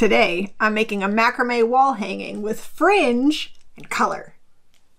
Today, I'm making a macrame wall hanging with fringe and color.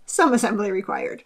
Some assembly required.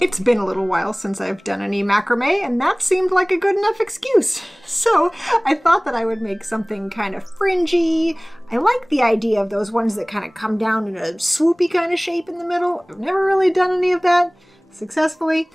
It's been a little while since I've done any macrame, and that seemed like a good enough excuse. So I thought that I would make something kind of fringy. I like the idea of those ones that kind of come down in a swoopy kind of shape in the middle. I've never really done any of that successfully.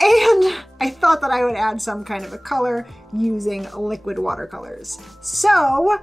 And I thought that I would add some kind of a color using liquid watercolors. So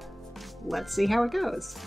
let's see how it goes.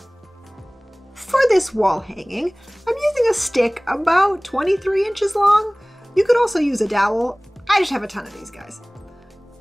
For this wall hanging, I'm using a stick about 23 inches long you could also use a dowel. I just have a ton of these guys.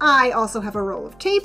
I also have a roll of tape,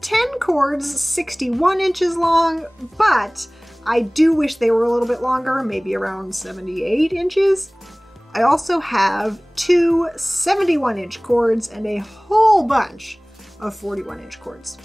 10 cords, 61 inches long, but I do wish they were a little bit longer, maybe around 78 inches. I also have two 71 inch cords and a whole bunch of 41 inch cords.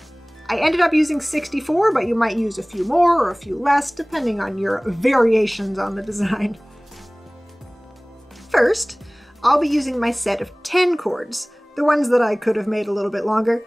I ended up using 64, but you might use a few more or a few less, depending on your variations on the design. First, I'll be using my set of 10 cords, the ones that I could have made a little bit longer.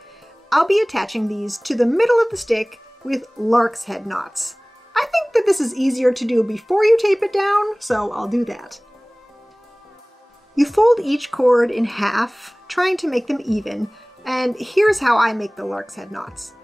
I'll be attaching these to the middle of the stick with lark's head knots. I think that this is easier to do before you tape it down, so I'll do that. You fold each cord in half, trying to make them even, and here's how I make the lark's head knots.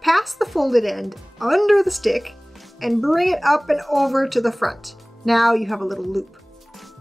Pass the folded end under the stick and bring it up and over to the front. Now you have a little loop.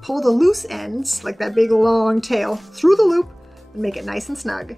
Pull the loose ends, like that big long tail, through the loop and make it nice and snug.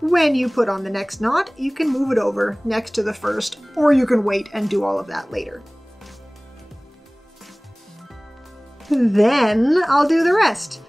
When you put on the next knot, you can move it over next to the first, or you can wait and do all of that later. Then I'll do the rest.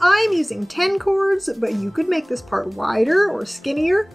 I'm using 10 cords, but you could make this part wider or skinnier.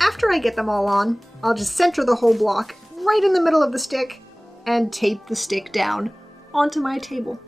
After I get them all on, I'll just center the whole block right in the middle of the stick and tape the stick down onto my table.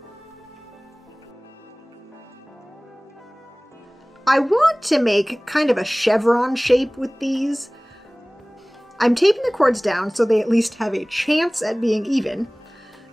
I want to make kind of a chevron shape with these. I'm taping the cords down so they at least have a chance at being even,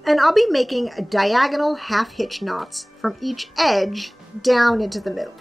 and I'll be making diagonal half hitch knots from each edge down into the middle.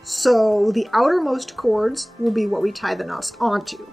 So the outermost cords will be what we tie the knots onto.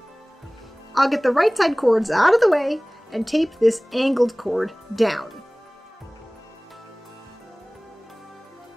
I'll get the right side cords out of the way and tape this angled cord down.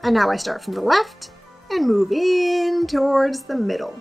And now I start from the left and move in towards the middle.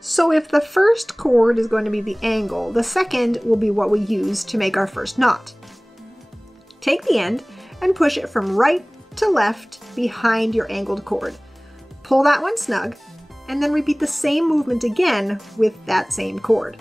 So if the first cord is going to be the angle, the second will be what we use to make our first knot. Take the end and push it from right to left behind your angled cord. Pull that one snug, and then repeat the same movement again with that same cord.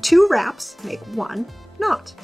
Two wraps make one knot.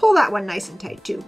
Pull that one nice and tight too.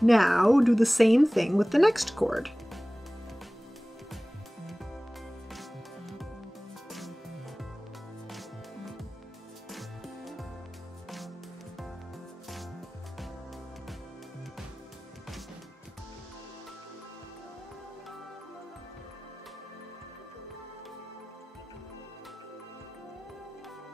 Now do the same thing with the next cord.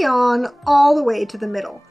Carry on all the way to the middle.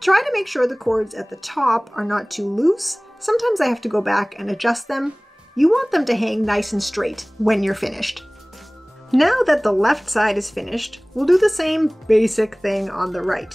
Try to make sure the cords at the top are not too loose. Sometimes I have to go back and adjust them. You want them to hang nice and straight when you're finished. Now that the left side is finished, we'll do the same basic thing on the right.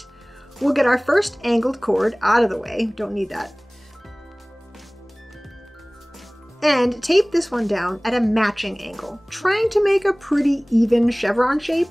We'll get our first angled cord out of the way, don't need that, and tape this one down at a matching angle, trying to make a pretty even chevron shape.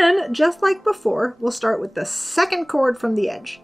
Then, just like before, we'll start with the second cord from the edge.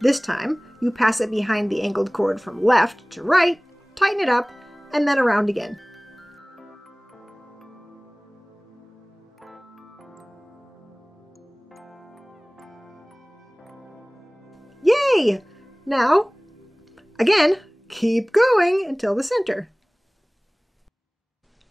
This time, you pass it behind the angled cord from left to right, tighten it up, and then around again. Yay! Now, again, keep going until the center.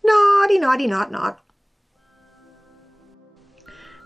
Naughty, naughty, not, not.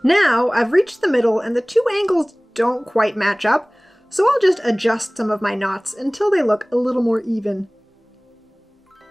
Now I've reached the middle and the two angles don't quite match up, so I'll just adjust some of my knots until they look a little more even.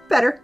Better.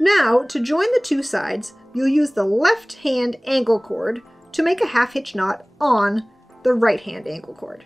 Now, to join the two sides, you'll use the left hand angle cord to make a half hitch knot on the right hand angle cord.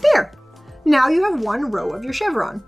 There! Now you have one row of your chevron.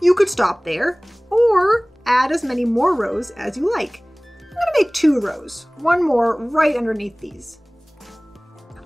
You could stop there, or add as many more rows as you like. I'm gonna make two rows, one more right underneath these.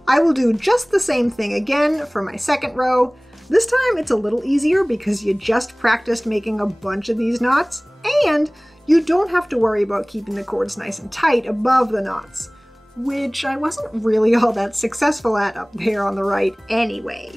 I will do just the same thing again for my second row. This time it's a little easier because you just practiced making a bunch of these knots, and you don't have to worry about keeping the cords nice and tight above the knots, which I wasn't really all that successful at up there on the right anyway.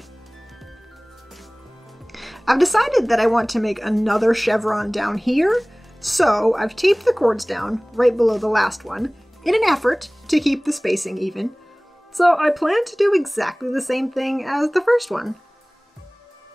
I've decided that I want to make another chevron down here, so I've taped the cords down right below the last one in an effort to keep the spacing even. So I plan to do exactly the same thing as the first one.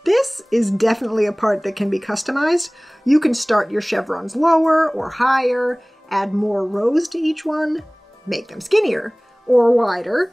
This is definitely a part that can be customized. You can start your chevrons lower or higher, add more rows to each one, make them skinnier or wider,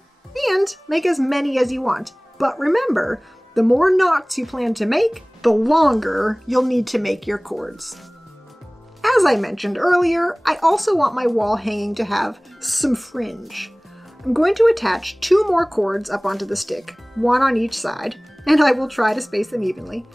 and make as many as you want. But remember, the more knots you plan to make, the longer you'll need to make your cords. As I mentioned earlier, I also want my wall hanging to have some fringe. I'm going to attach two more cords up onto the stick, one on each side, and I will try to space them evenly.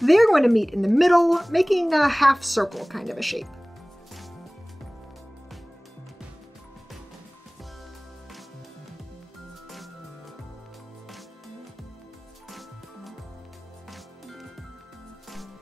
They're going to meet in the middle, making a half circle kind of a shape.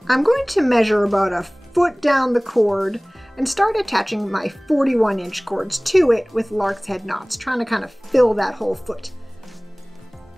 I'm going to measure about a foot down the cord and start attaching my 41 inch cords to it with lark's head knots, trying to kind of fill that whole foot.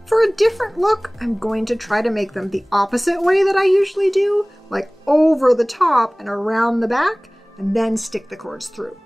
For a different look, I'm going to try to make them the opposite way that I usually do, like over the top and around the back, and then stick the cords through.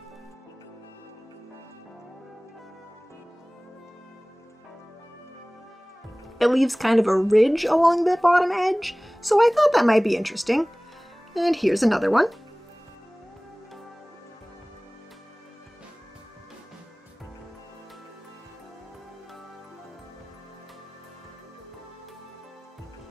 It leaves kind of a ridge along the bottom edge, so I thought that might be interesting. And here's another one.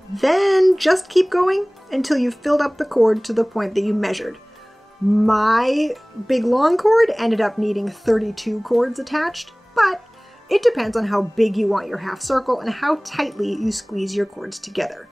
Then just keep going until you've filled up the cord to the point that you measured. My big long cord ended up needing 32 cords attached, but it depends on how big you want your half circle and how tightly you squeeze your cords together.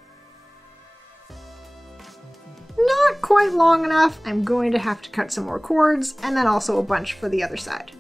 Not quite long enough, I'm going to have to cut some more cords and then also a bunch for the other side.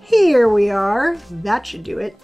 Here we are, that should do it.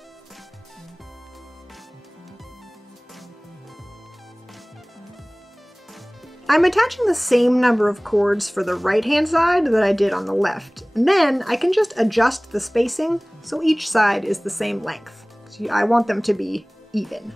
I'm attaching the same number of cords for the right hand side that I did on the left. And then I can just adjust the spacing so each side is the same length. So I want them to be even.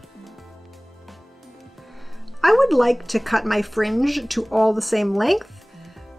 I would like to cut my fringe to all the same length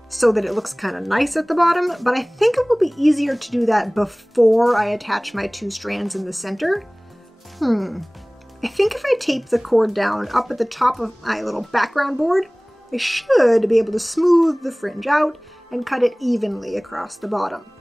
so that it looks kind of nice at the bottom, but I think it will be easier to do that before I attach my two strands in the center. Hmm. I think if I tape the cord down up at the top of my little background board, I should be able to smooth the fringe out and cut it evenly across the bottom.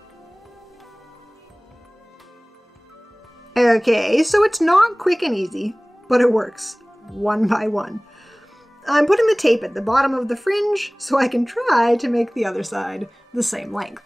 Okay, so it's not quick and easy, but it works, one by one. I'm putting the tape at the bottom of the fringe so I can try to make the other side the same length.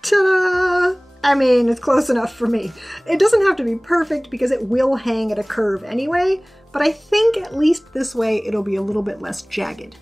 Ta-da! I mean, it's close enough for me. It doesn't have to be perfect because it will hang at a curve anyway, but I think at least this way it'll be a little bit less jagged.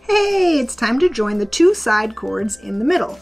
Hey, it's time to join the two side cords in the middle.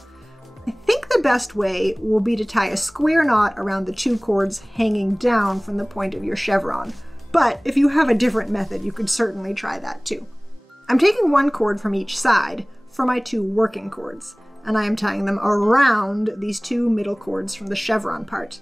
I think the best way will be to tie a square knot around the two cords hanging down from the point of your chevron. But if you have a different method, you could certainly try that too. I'm taking one cord from each side for my two working cords, and I am tying them around these two middle cords from the chevron part.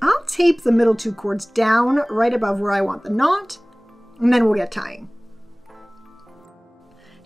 I'll tape the middle two cords down right above where I want the knot, and then we'll get tying.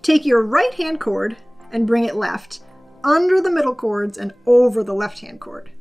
Take your right hand cord and bring it left, under the middle cords and over the left hand cord.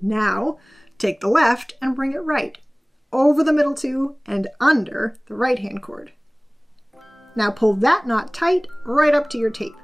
Now, Take the left and bring it right, over the middle two and under the right hand cord. Now pull that knot tight right up to your tape.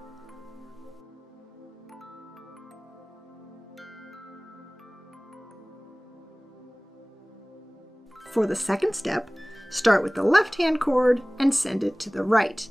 For the second step, start with the left hand cord and send it to the right,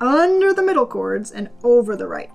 under the middle cords and over the right.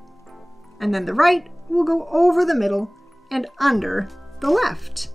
And then the right will go over the middle and under the left.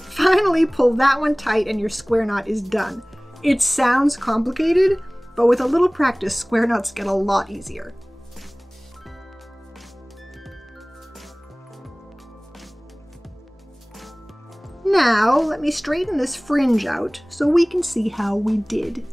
Finally, pull that one tight and your square knot is done. It sounds complicated, but with a little practice, square knots get a lot easier. Now, let me straighten this fringe out so we can see how we did.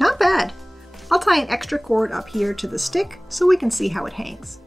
Not bad. I'll tie an extra cord up here to the stick so we can see how it hangs.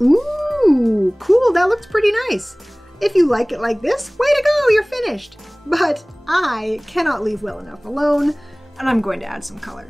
Ooh, cool, that looks pretty nice. If you like it like this, way to go, you're finished. But I cannot leave well enough alone, and I'm going to add some color.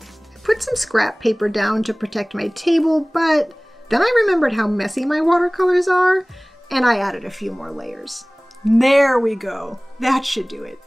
I put some scrap paper down to protect my table, but then I remembered how messy my watercolors are, and I added a few more layers. There we go. That should do it.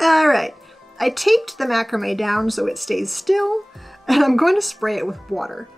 All right, I taped the macrame down so it stays still, and I'm going to spray it with water.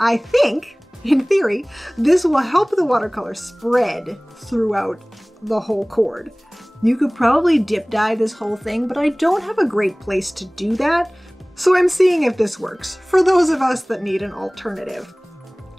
I think, in theory, this will help the watercolor spread throughout the whole cord. You could probably dip dye this whole thing, but I don't have a great place to do that, so I'm seeing if this works, for those of us that need an alternative.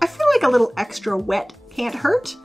I feel like a little extra wet can't hurt,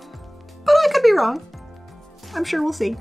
but I could be wrong. I'm sure we'll see.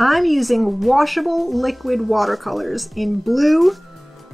I'm using washable liquid watercolors in blue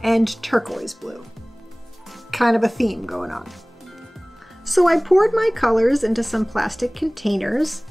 and turquoise blue. Kind of a theme going on. So I poured my colors into some plastic containers.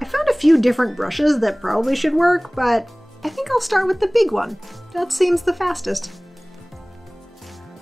I found a few different brushes that probably should work, but I think I'll start with the big one. That seems the fastest.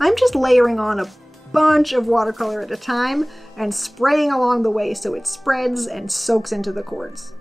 I'm just layering on a bunch of watercolor at a time and spraying along the way so it spreads and soaks into the cords.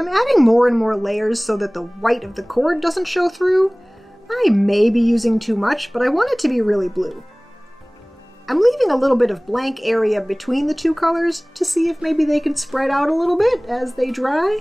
I'm adding more and more layers so that the white of the cord doesn't show through. I may be using too much, but I want it to be really blue. I'm leaving a little bit of blank area between the two colors to see if maybe they can spread out a little bit as they dry.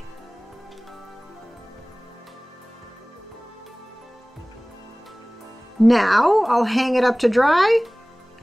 Now I'll hang it up to dry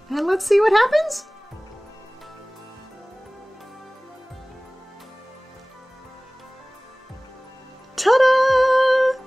and let's see what happens. Ta-da!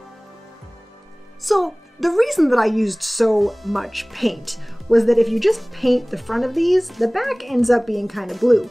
So the reason that I used so much paint was that if you just paint the front of these, the back ends up being kind of blue.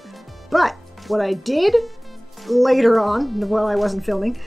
But what I did later on, while I wasn't filming,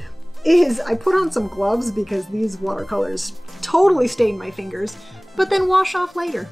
is I put on some gloves because these watercolors totally stain my fingers, but then wash off later,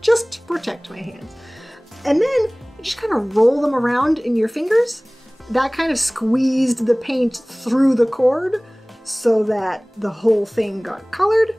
just to protect my hands. And then you just kind of roll them around in your fingers that kind of squeezed the paint through the cord so that the whole thing got colored.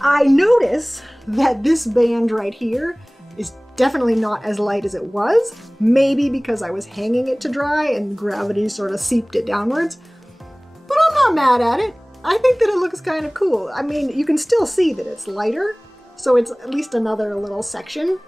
I notice that this band right here is definitely not as light as it was, maybe because I was hanging it to dry and gravity sort of seeped it downwards, but I'm not mad at it. I think that it looks kind of cool. I mean, you can still see that it's lighter, so it's at least another little section.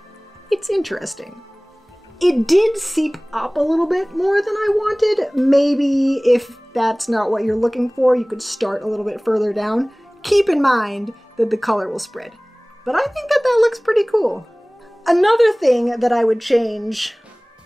It's interesting. It did seep up a little bit more than I wanted. Maybe if that's not what you're looking for, you could start a little bit further down. Keep in mind that the color will spread. But I think that that looks pretty cool. Another thing that I would change,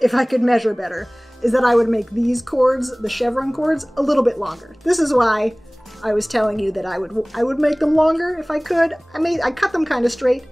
if I could measure better, is that I would make these cords, the chevron cords, a little bit longer. This is why I was telling you that I would I would make them longer if I could. I made I cut them kind of straight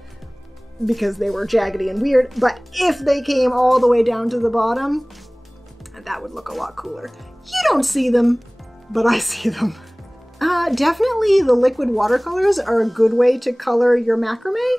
because they were jaggedy and weird, but if they came all the way down to the bottom, that would look a lot cooler. You don't see them, but I see them. Uh, definitely the liquid watercolors are a good way to color your macrame.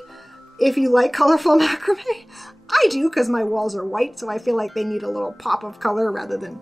If you like colorful macrame, I do because my walls are white, so I feel like they need a little pop of color rather than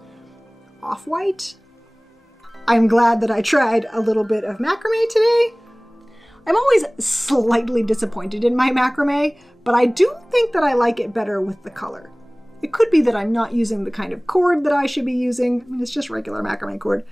off-white. I'm glad that I tried a little bit of macrame today. I'm always slightly disappointed in my macrame, but I do think that I like it better with the color. It could be that I'm not using the kind of cord that I should be using. I mean, it's just regular macrame cord.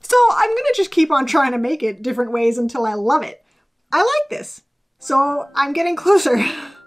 So I'm gonna just keep on trying to make it different ways until I love it. I like this. So I'm getting closer.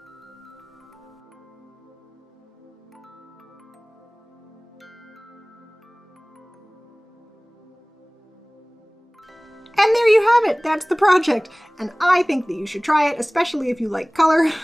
That's the project. And I think that you should try it, especially if you like color.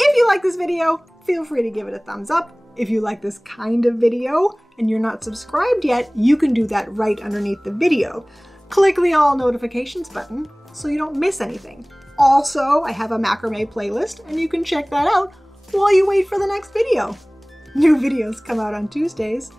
If you like this video, feel free to give it a thumbs up. If you like this kind of video and you're not subscribed yet, you can do that right underneath the video. Click the all notifications button so you don't miss anything. Also, I have a macrame playlist and you can check that out while you wait for the next video. New videos come out on Tuesdays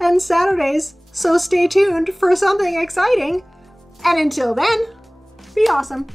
and Saturdays, so stay tuned for something exciting. And until then, be awesome,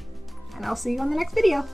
and I'll see you on the next video.